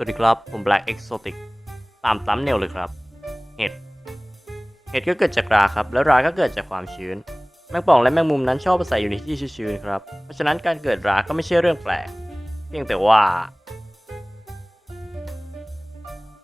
สวัสดีครับ ผม Black Exotic ตามตั้มเนลเลยครับ เห็ด เห็ดก็เกิดจากราครับ แล้วราก็เกิดจากความชื้น แมงป่องและแมงมุมนั้นชอบอาศัยอยู่ในที่ชื้นๆครับ เพราะฉะนั้นการเกิดราก็ไม่ใช่เรื่องแปลก เพียงแต่ว่า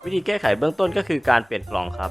วิธีแก้ไขเบื้องต้นก็คือการเปลี่ยนกล่องครับ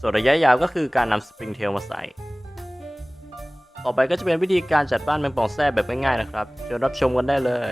ส่วนระยะยาวก็คือการนำสปริงเทลมาใส่ ต่อไปก็จะเป็นวิธีการจัดบ้านแมงป่องแทรกแบบง่ายๆนะครับเชิญรับชมกันได้เลย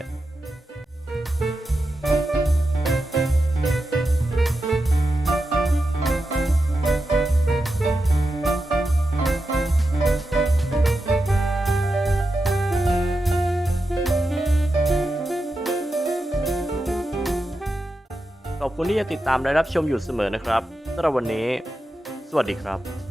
ขอบคุณที่ยังติดตามและรับชมอยู่เสมอนะครับสำหรับวันนี้ สวัสดีครับ